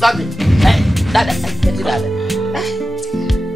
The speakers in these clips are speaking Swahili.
Sante. Eh, dada, eh, eti dada.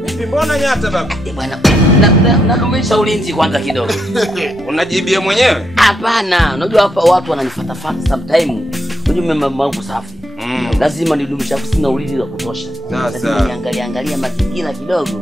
Vipi, mbona nyata baba? Eh, bwana, na- na- nadumisha ulinzi kwanza kidogo. Unajibia mwenyewe? Hapana, unajua hapa watu wananifuatafuata sometime. Unajua mimi mambo yangu safi. Mm. Lazima nidumisha sina ulinzi wa kutosha. Sasa niangalia angalia mazingira kidogo.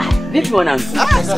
Ah, Vipi mwanangu?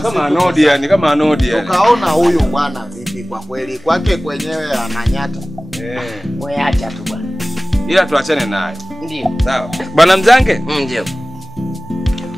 Kama anodi yani, kama anodi yani. Ukaona huyu bwana vipi kwa kweli kwake kwenyewe ananyata. Eh. Wewe acha tu bwana. Ila tuachane naye. Ndio. Sawa. Bwana Mzange, Mm, Ndio.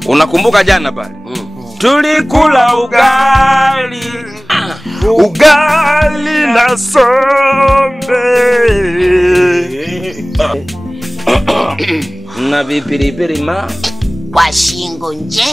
unakumbuka jana pale? Mm. Tulikula ugali. Ugali na sombe. Na vipiripiri ma. Kwa shingo nje.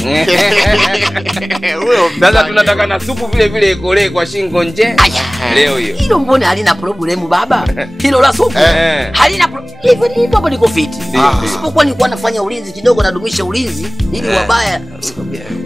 Sasa tunataka na supu vile vile ikolee kwa shingo nje. Aya. Leo hiyo. Hilo mbona halina problemu baba? Hilo la supu Eh. halina pro- hivyo ni hapo niko fiti. Sipokuwa Ah, ndio. Isipokuwa nilikuwa nafanya ulinzi kidogo, nadumisha ulinzi ili Eh. wabaya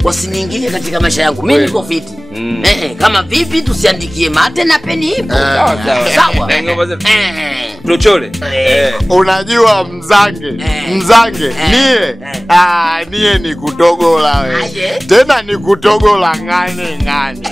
wasiniingilie katika maisha yangu. Mimi niko fiti. Mm. Eh, kama vipi tusiandikie mate na peni ipo. Sawa sawa. Eh. Eh. Tuchole. Eh. Eh. Unajua mzange Eh. mzange Eh. nie Eh. ah, nie ni kutogola we tena ni kutogola ng'ane ng'ane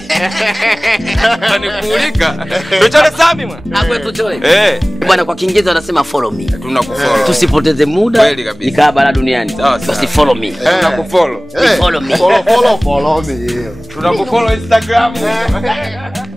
Unanikulika. Tuchole sami mwa. Na tuchole. chole. Eh. Bwana kwa Kiingereza wanasema follow me. Tunakufollow. Tusipoteze muda Kweli kabisa. nikaa bara duniani. Basi follow me. Tunakufollow. Eh, Follow me. follow, follow, follow me hiyo. Tunakufollow Instagram.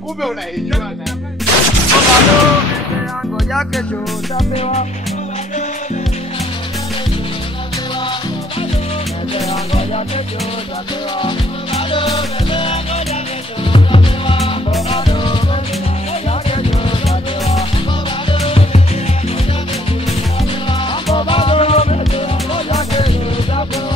Kumbe unaijua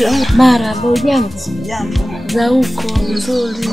na Marahaba, ujambo? Jambo Za huko? nzuri.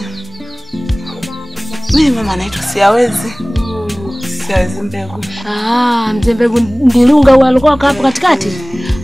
Mimi mama naitwa Siawezi, Siawezi Mbegu. Ah, mzee Mbegu Ndilunga huyo alikuwa hapo katikati.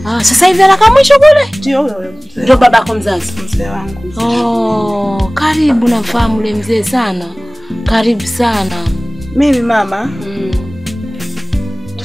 Ah, sasa hivi anakaa mwisho kule. Ndio huyo Ndio babako mzazi. mzee wangu. Oh, karibu namfahamu ule mzee sana. Karibu sana. Mimi mama, Mm.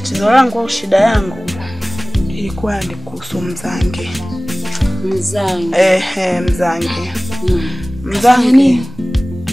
Tatizo langu au shida yangu ilikuwa ni kuhusu mzange. Mzangi. eh, mzange, Mm. mzange. nini?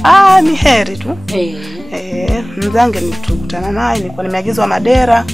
Ah, ni heri tu. Eh. Eh, mzange nitukutana naye, nilikuwa nimeagizwa madera.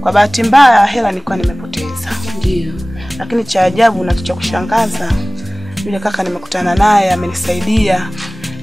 Kwa bahati mbaya hela nilikuwa nimepoteza, Ndio. lakini cha ajabu na cha kushangaza, yule kaka nimekutana naye amenisaidia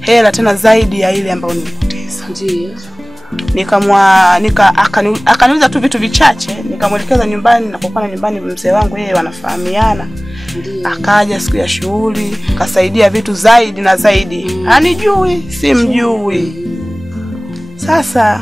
hela tena zaidi ya ile ambayo nilipoteza. Ndio. Nikamwa nika akaniuliza tu vitu vichache, nikamwelekeza nyumbani na kwa nyumbani mzee wangu yeye wanafahamiana. Akaja siku ya shughuli, kasaidia vitu zaidi na zaidi. Anijui, simjui. Sasa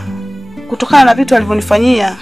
kutokana na vitu alivyonifanyia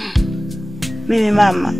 mimi mama,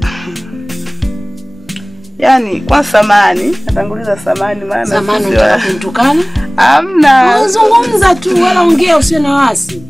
yaani kwa samani, natanguliza samani maana Samani unataka hamna Zungumza tu wala ongea usio na wasi.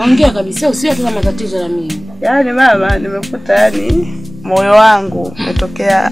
Ongea kabisa usiwe tu na matatizo na mimi. Yaani mama, nimekuta yani moyo wangu umetokea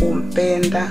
kumpenda.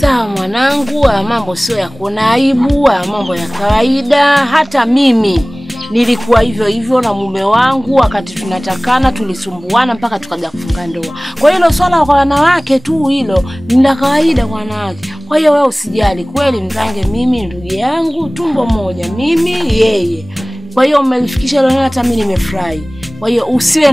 Sawa mwanangu, haya mambo sio ya kuona aibu, haya mambo ya kawaida. Hata mimi nilikuwa hivyo hivyo na mume wangu, wakati tunatakana tulisumbuana mpaka tukaja kufunga ndoa. Kwa hiyo hilo swala kwa wanawake tu, hilo ni la kawaida kwa wanawake. Kwa hiyo wewe usijali, kweli mzange, mimi ndugu yangu, tumbo moja, mimi yeye. Kwa hiyo umelifikisha hilo neno, hata mimi nimefurahi. Kwa hiyo usiwe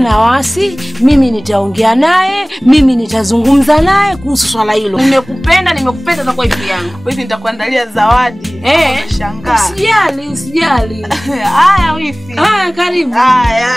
na wasi, mimi nitaongea naye, mimi nitazungumza naye kuhusu swala hilo. Nimekupenda, nimekupenda za kwa hivi yangu. Wifi, nitakuandalia zawadi. Eh, Shangaa. usijali, usijali. Haya wifi. Haya, karibu. Haya.